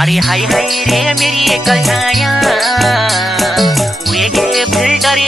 अरे हाय हाय रे मेरी वेगे फ़िल्टर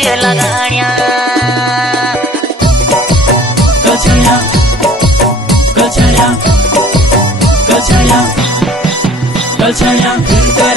फ़िल्टर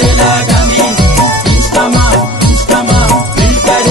इंस्टामा इंस्टामा फ़िल्टर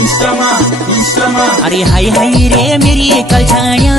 इंस्टामा इंस्टामा। अरे हाय हाय रे मेरी कलछाया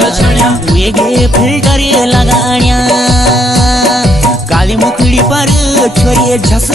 कलछाया वेगे फ़िल्टर लगाण्या काली मुखड़ी पर छोरे झस।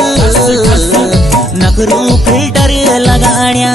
नखरू फ़िल्टर लगाण्या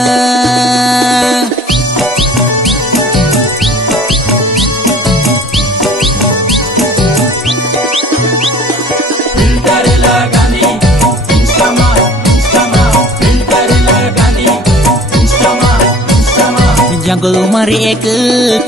जंगल मर एक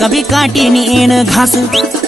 कभी काटी नीन घास।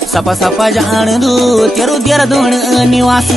सपा सपा जान दो तेरो देर दोन निवास।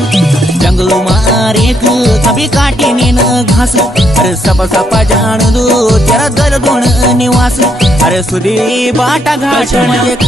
जंगल मार एक कभी काटी नीन घास। अरे सपा सपा जान दो तेरा दर दोन निवास। अरे सुधी बाटा घाट एक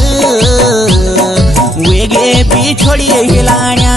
वेगे पिछोडी हिलाण्या।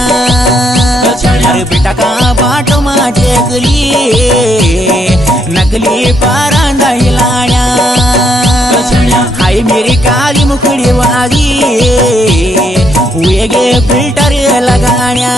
अरे बेटा का बाट माझे गली नकली पारांदा हिलाण्या। मेरी काली मुखड़ी वागी वेगे फ़िल्टर लगाण्या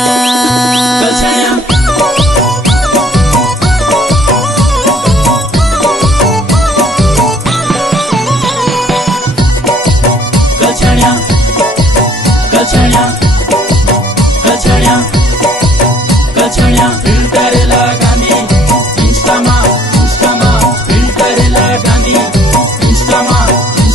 कलछाया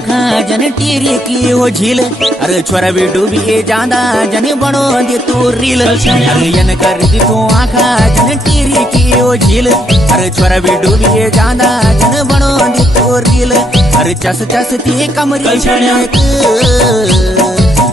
आखा जन टीरी की वो झील। अरे छोरा भी डूबी जांदा जन बनो दे तू रील। अरे यन कर दी तू आखा जन टीरी की वो झील। अरे छोरा भी डूबी जांदा जन बनो दे तू रील। अरे चस चस ती कमरी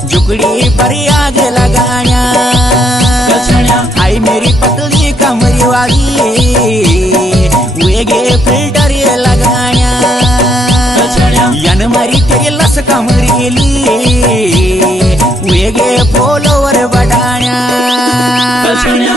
जुगड़ी पर आग लस कमरेली वेगे फॉलोवर बडाण्या कलछाया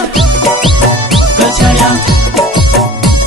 कलछाया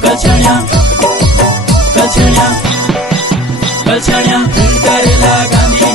कलछाया कलछाया कलछाया फ़िल्टर लगानी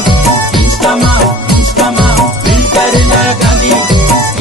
इंस्टामा इंस्टामा फ़िल्टर लगानी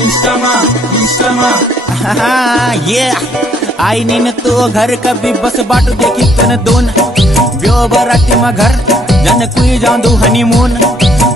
इंस्टामा इंस्टामा ये आई नीन तो घर, कभी बस बाट देखी तन दोन। ब्यो बराती मा घर जन कुई जांदू हनीमून।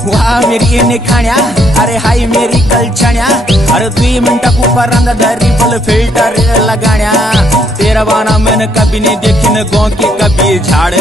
वाह, मेरी निखाण्या, अरे हाय, मेरी कलछण्या। अरे दुई मिनटा ऊपर धरी, फल फ़िल्टर लगाण्या। तेरा बाना मैंने कभी नहीं देखी, न गौ के कभी झाड़।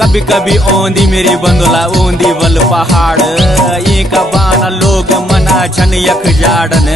कभी कभी ओंदी मेरी बंदोला ओंदी बल पहाड़। ये का बाना लोग मना छन, यख जाड़न।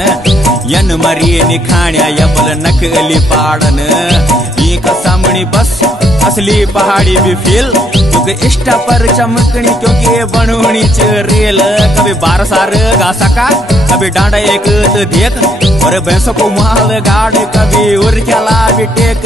यन मरी निखाण्या, यबल नकली पाड़न ये का सामने बस, असली पहाड़ी भी फील क्योंकि इष्टा पर चमकनी क्योंकि बनोनी च रेल। कभी बार सार घासा का कभी डांडा एक तो देख और भैंसों को माल गाड़, कभी उर चला भी टेक।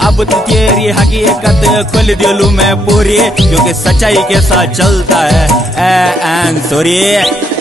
अब तो तेरी हकीकत खोल दिलू मैं पूरी। क्योंकि सच्चाई के साथ चलता है। A, N, sorry.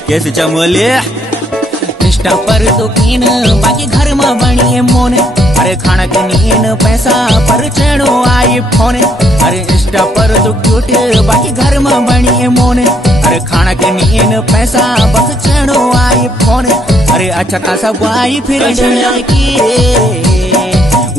कैसे चमोले? इंस्टा पर तो कीन बाकी घर में बनी मोन। अरे खाना के नीन पैसा पर चढ़ो आई फ़ोन। अरे इंस्टा पर तो क्यूट बाकी घर में बनी मोन। अरे खाना के नीन पैसा बस चढ़ो आई फ़ोन। अरे अच्छा खासा वाई फिर की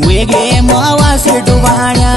वेगे मावा से डुबाण्या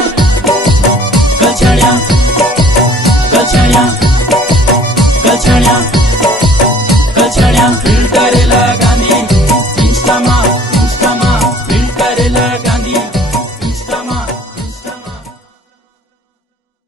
कलछाया कलछाया कलछाया